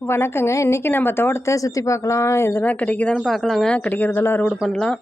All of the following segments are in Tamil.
வணக்கங்க. இன்றைக்கி நம்ம தோட்டத்தை சுற்றி பார்க்கலாம். எதுனா கிடைக்குதான்னு பார்க்கலாங்க. கிடைக்கிறதெல்லாம் அறுவடை பண்ணலாம்.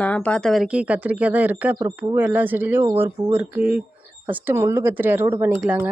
நான் பார்த்த வரைக்கும் கத்திரிக்காய் தான் இருக்குது அப்புறம் பூ எல்லா செடியிலையும் ஒவ்வொரு பூ இருக்குது ஃபஸ்ட்டு முள் கத்திரி அறுவடை பண்ணிக்கலாங்க.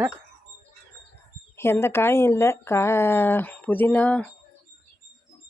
எந்த காயும் இல்லை. கா புதினா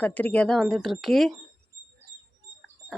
கத்திரிக்காய் தான் வந்துட்டுருக்கு.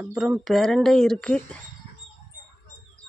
அப்புறம் பேரண்டே இருக்குது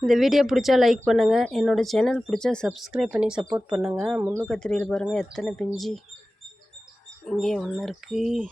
இந்த வீடியோ பிடிச்சா லைக் பண்ணுங்கள் என்னோடய சேனல் பிடிச்சா சப்ஸ்கிரைப் பண்ணி சப்போர்ட் பண்ணுங்கள் முள்ளு கத்திரியில் பாருங்கள் எத்தனை பிஞ்சு. இங்கே ஒன்று இருக்குது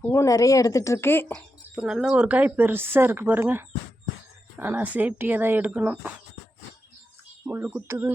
பூ நிறைய எடுத்துகிட்ருக்கு இப்போ நல்ல ஒரு காய் பெருசாக இருக்குது பாருங்கள் ஆனால் சேஃப்டியாக தான் எடுக்கணும். முள் குத்துது.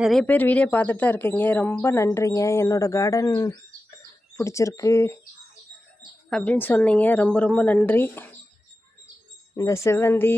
நிறைய பேர் வீடியோ பார்த்துட்டு தான் இருக்கீங்க. ரொம்ப நன்றிங்க. என்னோடய கார்டன் பிடிச்சிருக்கு அப்படின்னு சொன்னீங்க. ரொம்ப ரொம்ப நன்றி. இந்த செவ்வந்தி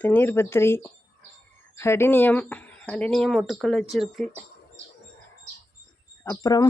தண்ணீர் பத்திரி அடினியம் அடினியம் ஒட்டுக்கள் வச்சுருக்கு. அப்புறம்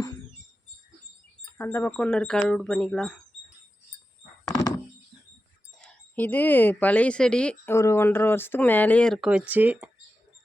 அந்த பக்கம் ஒன்று இருக்குது அறுவடை பண்ணிக்கலாம் இது பழைய செடி ஒரு ஒன்றரை வருஷத்துக்கு மேலேயே இருக்க வச்சு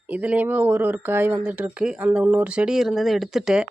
இதுலேயுமே ஒரு ஒரு காய் வந்துட்டுருக்கு அந்த இன்னொரு செடி இருந்ததை எடுத்துட்டேன்.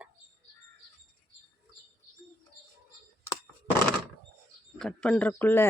கட் பண்ணுறக்குள்ள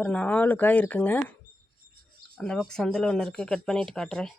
ஒரு நாலு காய் இருக்குங்க. அந்த பக்கம் சந்தில் ஒன்று இருக்குது கட் பண்ணிவிட்டு காட்டுறேன்.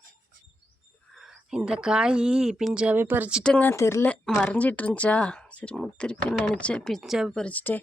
இந்த காய் பிஞ்சாவே பறிச்சிட்டேங்க. தெரில. மறைஞ்சிட்டு இருந்துச்சா சரி முத்திருக்குன்னு நினச்சேன். பிஞ்சாவே பறிச்சிட்டேன்.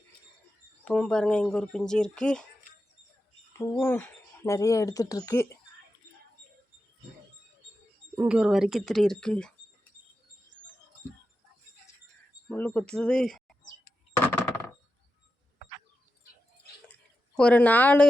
பூவும் பாருங்கள் இங்கே ஒரு பிஞ்சு இருக்குது பூவும் நிறைய எடுத்துகிட்ருக்கு இங்கே ஒரு வரிக்கத்திரி இருக்குது முள் குத்துது. ஒரு நாலு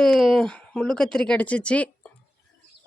முள்ளு கத்திரி கிடச்சிச்சு.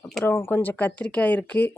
அப்புறம் கொஞ்சம் கத்திரிக்காய் இருக்குது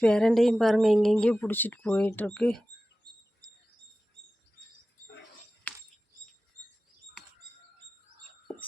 பேரண்டையும் பாருங்கள் எங்கெங்கேயோ பிடிச்சிட்டு போயிட்டுருக்கு.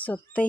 சொத்தை.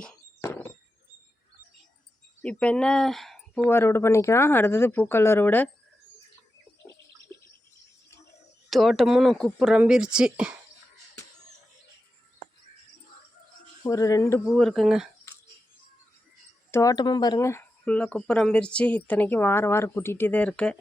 இப்போ என்ன பூ அறுவடை பண்ணிக்கலாம்? அடுத்தது பூக்கள் அறுவடை தோட்டமும் குப்பு ரம்பிருச்சு. ஒரு ரெண்டு பூ இருக்குங்க. தோட்டமும் பாருங்கள் ஃபுல்லாக குப்பை நம்பிருச்சு. இத்தனைக்கும் வாரம் வாரம் கூட்டிகிட்டே தான் இருக்கேன்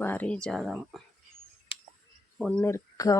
பாரிஜாதம் ஒன்று இருக்கா?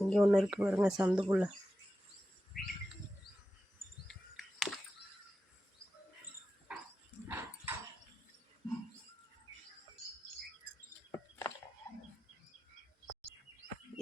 இங்கே ஒன்று இருக்குது பாருங்கள் சந்துக்குள்ள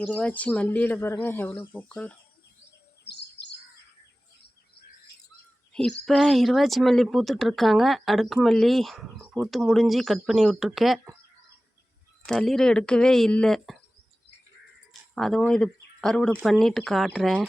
இருவாச்சி மல்லியில் பாருங்கள் எவ்வளோ பூக்கள். இப்போ இருவாச்சி மல்லி பூத்துட்ருக்காங்க. அடுக்கு மல்லி பூத்து முடிஞ்சு கட் பண்ணி விட்ருக்கேன் தளிர் எடுக்கவே இல்லை. அதுவும் இது அறுவடை பண்ணிவிட்டு காட்டுறேன்.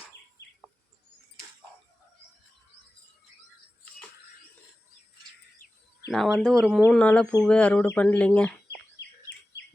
நான் வந்து ஒரு மூணு நாளாக பூவே அறுவடை பண்ணலைங்க.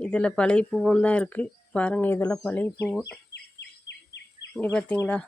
இதில் பழைய பூவும் தான் இருக்குது பாருங்கள் இதெல்லாம் பழைய பூ. இங்கே பார்த்தீங்களா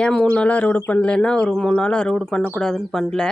ஏன் மூணு நாளாக அறுவடை பண்ணலைன்னா ஒரு மூணு நாள் அறுவடை பண்ணக்கூடாதுன்னு பண்ணல.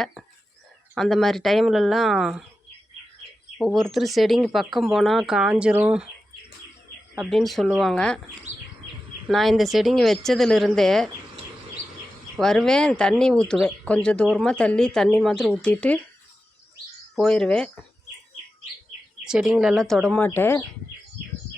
அந்த மாதிரி டைம்லலாம் ஒவ்வொருத்தரும் செடிங்க பக்கம் போனால் காஞ்சிரும் அப்படின்னு சொல்லுவாங்க. நான் இந்த செடிங்க வச்சதுலேருந்தே வருவேன் தண்ணி ஊற்றுவேன் கொஞ்சம் தூரமாக தள்ளி தண்ணி மாத்திரம் ஊற்றிட்டு போயிடுவேன் செடிங்களெல்லாம் தொடமாட்டேன்.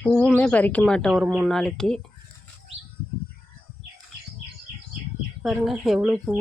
பூவுமே பறிக்க மாட்டேன் ஒரு மூணு நாளைக்கு. பாருங்கள் எவ்வளோ பூ.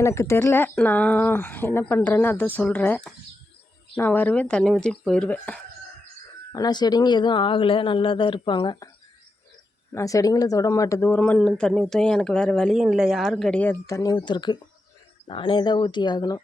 எனக்கு தெரில நான் என்ன பண்ணுறேன்னு அதை சொல்கிறேன். நான் வருவேன் தண்ணி ஊற்றிட்டு போயிடுவேன். ஆனால் செடிங்க எதுவும் ஆகலை நல்லா தான் இருப்பாங்க. நான் செடிங்களை தொட மாட்டேன். தூரமாக நின்று தண்ணி ஊற்றுவேன் எனக்கு வேறு வழியும் இல்லை. யாரும் கிடையாது. தண்ணி ஊற்றுறக்கு நானே தான் ஊற்றி ஆகணும்.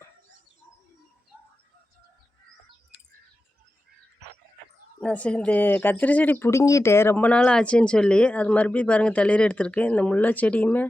நான் சேர்ந்து கத்திரி செடி பிடுங்கிட்டேன். ரொம்ப நாள் ஆச்சுன்னு சொல்லி. அது மறுபடியும் பாருங்கள் தளிர் எடுத்திருக்கேன் இந்த முல்லை செடியுமே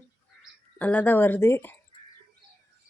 நல்லா தான் வருது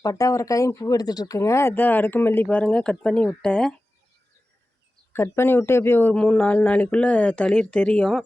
பட்டாவரக்காயும் பூ எடுத்துகிட்ருக்குங்க இதான் அடுக்குமல்லி பாருங்கள் கட் பண்ணி விட்டேன். கட் பண்ணி விட்டு எப்படியும் ஒரு மூணு நாலு நாளைக்குள்ளே தளிர் தெரியும்.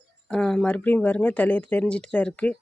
மறுபடியும் பாருங்கள் தளிர் தெரிஞ்சிட்டு தான் இருக்குது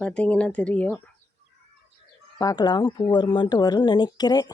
பார்த்தீங்கன்னா தெரியும். பார்க்கலாம் பூ வருமான்ட்டு வரும்னு நினைக்கிறேன்.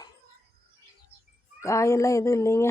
காயெல்லாம் எதுவும் இல்லைங்க.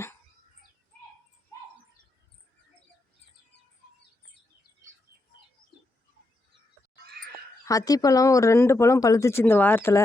அத்திப்பழம் ஒரு ரெண்டு பழம் பழுத்துச்சு இந்த வாரத்தில்.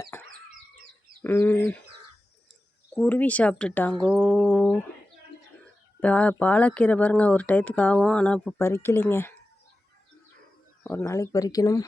குருவி சாப்பிட்டுட்டாங்கோ. பா பாலக்கீரை பாருங்கள் ஒரு டயத்துக்கு ஆகும் ஆனால் இப்போ பறிக்கலைங்க. ஒரு நாளைக்கு பறிக்கணும்.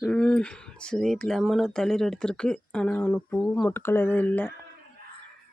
ம் ஸ்வீட் லெமனும் தளிர் எடுத்திருக்கு. ஆனால் ஒன்று பூ மொட்டுக்கள் எதுவும் இல்லை.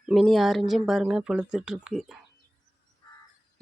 மினி ஆரஞ்சும் பாருங்கள் பழுத்துட்ருக்கு.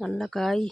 நல்ல காய்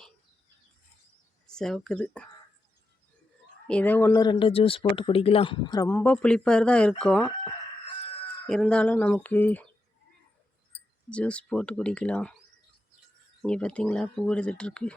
செவக்குது. ஏதோ ஒன்று ரெண்டு ஜூஸ் போட்டு குடிக்கலாம். ரொம்ப புளிப்பாக தான் இருக்கும். இருந்தாலும் நமக்கு ஜூஸ் போட்டு குடிக்கலாம். இங்கே பார்த்தீங்களா பூ எடுத்துகிட்ருக்கு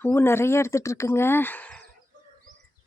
பூ நிறைய எடுத்துகிட்ருக்குங்க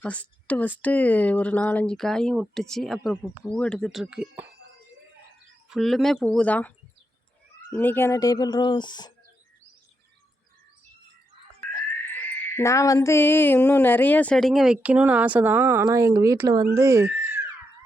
ஃபஸ்ட்டு ஃபஸ்ட்டு ஒரு நாலஞ்சு காயும் விட்டுச்சு அப்புறம் இப்போ பூ எடுத்துகிட்ருக்கு ஃபுல்லுமே பூ தான் இன்றைக்கான டேபிள் ரோஸ் நான் வந்து இன்னும் நிறைய செடிங்க வைக்கணும்னு ஆசை தான் ஆனால் எங்கள் வீட்டில் வந்து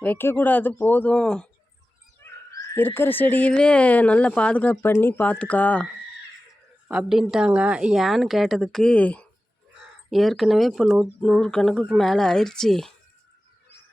வைக்கக்கூடாது போதும். இருக்கிற செடியவே நல்லா பாதுகாப்பு பண்ணி பார்த்துக்கா அப்படின்ட்டாங்க. ஏன்னு கேட்டதுக்கு ஏற்கனவே இப்போ நூ நூறு கணக்குக்கு மேலே ஆயிடுச்சு.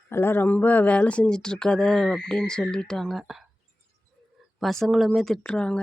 அதெல்லாம் ரொம்ப வேலை செஞ்சிட்ருக்காத அப்படின்னு சொல்லிட்டாங்க. பசங்களுமே திட்டுறாங்க.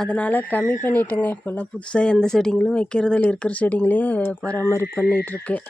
அதனால் கம்மி பண்ணிட்டேங்க. இப்போல்லாம் புதுசாக எந்த செடிங்களும் வைக்கிறதில்ல. இருக்கிற செடிங்களே பராமரிப்பு பண்ணிகிட்ருக்கேன்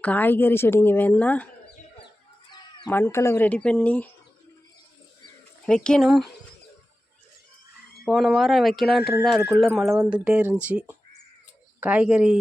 காய்கறி செடிங்க வேணால் மண்கலவை ரெடி பண்ணி வைக்கணும். போன வாரம் வைக்கலான்ட்டு இருந்தால் அதுக்குள்ளே மழை வந்துக்கிட்டே இருந்துச்சு. காய்கறி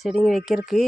செடிங்க வைக்கிறதுக்கு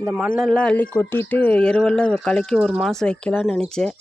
இந்த மண்ணெல்லாம் அள்ளி கொட்டிட்டு எருவெல்லாம் கலக்கி ஒரு மாதம் வைக்கலான்னு நினச்சேன்.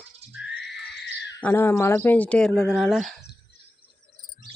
ஆனால் மழை பெஞ்சிட்டே இருந்ததுனால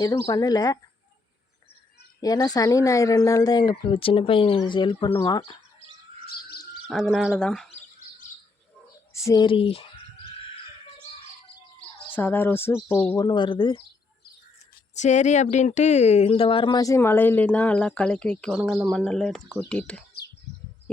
எதுவும் பண்ணலை. ஏன்னா சனி ஞாயிறு ரெண்டு நாள் தான் எங்கள் சின்ன பையன் ஹெல்ப் பண்ணுவான். அதனால தான் சரி. சாதா ரோஸு இப்போ ஒவ்வொன்று வருது. சரி அப்படின்ட்டு இந்த வாரமாச்சு மழை இல்லைன்னா எல்லாம் கலக்கி வைக்கணுங்க அந்த மண்ணெல்லாம் எடுத்து கொட்டிட்டு.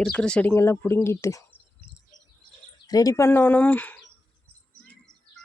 இருக்கிற செடிங்கெல்லாம் பிடுங்கிட்டு. ரெடி பண்ணணும்.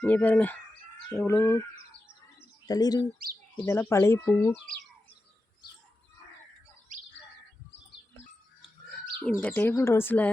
இங்கே பாருங்க. எவ்வளோ தளிர். இதெல்லாம் பழைய பூ. இந்த டேபிள் ரோஸில்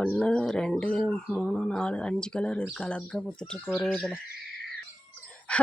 ஒன்று ரெண்டு மூணு நாலு அஞ்சு கலர் இருக்குது அழகாக பூத்துட்ருக்கு ஒரே இதில்.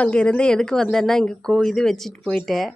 அங்கேருந்து எதுக்கு வந்தேன்னா இங்கே கோ இது வச்சுட்டு போயிட்டேன்.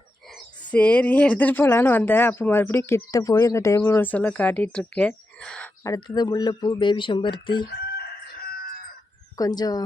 சரி எடுத்துகிட்டு போகலான்னு வந்தேன். அப்போ மறுபடியும் கிட்ட போய் அந்த டேபிள் ரோஸ் எல்லாம் காட்டிகிட்ருக்கேன் அடுத்தது முல்லைப்பூ பேபி செம்பருத்தி கொஞ்சம்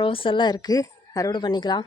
ரோஸ் எல்லாம் இருக்குது அறுவடை பண்ணிக்கலாம்.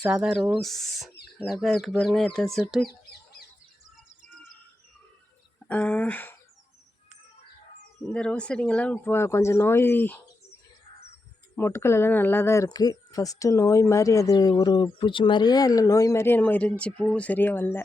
சாதா ரோஸ் அழகாக இருக்குது பாருங்கள் எத்தனை சொட்டு. ஆ, இந்த ரோஸ் செடிங்கெல்லாம் இப்போ கொஞ்சம் நோய் மொட்டுக்கள் எல்லாம் நல்லா தான் இருக்குது ஃபஸ்ட்டு நோய் மாதிரி அது ஒரு பூச்சி மாதிரியே இல்லை நோய் மாதிரியே என்னமோ இருந்துச்சு பூ சரியாக வரல.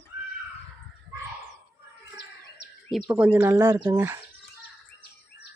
இப்போ கொஞ்சம் நல்லா இருக்குங்க.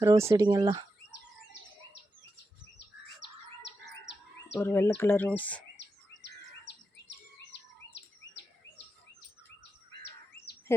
ரோஸ் செடிங்கெல்லாம். ஒரு வெள்ளை கலர் ரோஸ்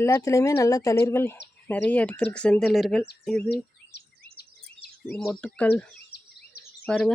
எல்லாத்துலேயுமே நல்லா தளிர்கள் நிறைய எடுத்திருக்கு செந்தளிர்கள். இது மொட்டுக்கள். பாருங்க.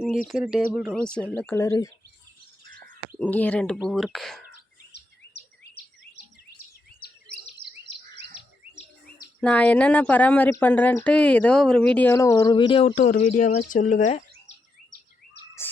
இங்கே இருக்கிற டேபிள் ரோஸ் வெள்ளை கலரு. இங்கே ரெண்டு பூ இருக்கு. நான் என்னென்ன பராமரிப்பு பண்ணுறேன்ட்டு ஏதோ ஒரு வீடியோவில் ஒரு வீடியோ விட்டு ஒரு வீடியோவாக சொல்லுவேன்.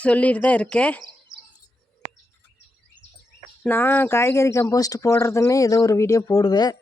சொல்லிட்டு தான் இருக்கேன். நான் காய்கறி கம்போஸ்ட் போடுறதுமே ஏதோ ஒரு வீடியோ போடுவேன்.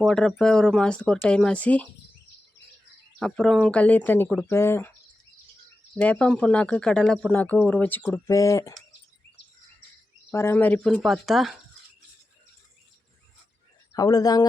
போடுறப்ப ஒரு மாதத்துக்கு ஒரு டைம் ஆச்சு. அப்புறம் கல்லீர் தண்ணி கொடுப்பேன். வேப்பம் புண்ணாக்கு கடலை புண்ணாக்கு ஊற வச்சு கொடுப்பேன். பராமரிப்புன்னு பார்த்தா அவ்வளோதாங்க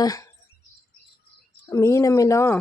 மீன் மீனம்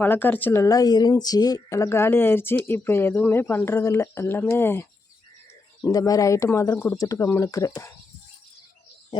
பழக்கரைச்சலெல்லாம் இருந்துச்சு. எல்லாம் காலி ஆயிடுச்சு இப்போ எதுவுமே பண்ணுறதில்ல எல்லாமே இந்த மாதிரி ஐட்டம் மாத்திரம் கொடுத்துட்டு கம்முனுக்குறேன்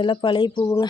எல்லாம் பழைய பூவுங்க.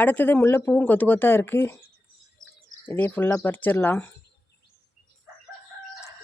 அடுத்தது முல்லைப்பூவும் கொத்து கொத்தாக இருக்குது இதே ஃபுல்லாக பறிச்சிடலாம்.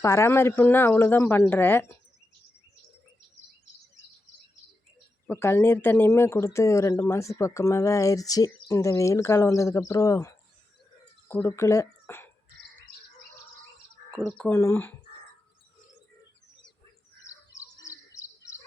பராமரிப்புன்னா அவ்வளோதான் பண்ணுறேன் இப்போ கழுநீர் தண்ணியுமே கொடுத்து ரெண்டு மாதம் பக்கமாகவே ஆயிடுச்சு இந்த வெயில் காலம் வந்ததுக்கப்புறம் கொடுக்கல. கொடுக்கணும்.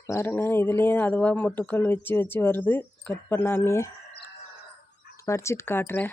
பாருங்கள் இதுலேயும் அதுவாக மொட்டுக்கள் வச்சு வச்சு வருது. கட் பண்ணாமையே. பறிச்சிட்டு காட்டுறேன்.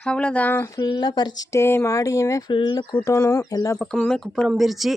அவ்வளோதான். ஃபுல்லாக பறிச்சுட்டே மாடியுமே ஃபுல்லாக கூட்டணும். எல்லா பக்கமுமே குப்பை ரொம்பிருச்சு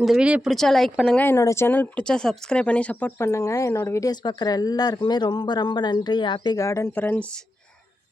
இந்த வீடியோ பிடிச்சா லைக் பண்ணுங்கள் என்னோடய சேனல் பிடிச்சா சப்ஸ்கிரைப் பண்ணி சப்போர்ட் பண்ணுங்கள் என்னோடய வீடியோஸ் பார்க்குற எல்லாருக்குமே ரொம்ப ரொம்ப நன்றி. ஹாப்பி கார்டன் ஃப்ரெண்ட்ஸ்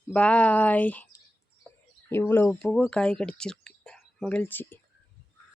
பாய் இவ்வளோ பூ காய் கடிச்சிருக்கு. மகிழ்ச்சி.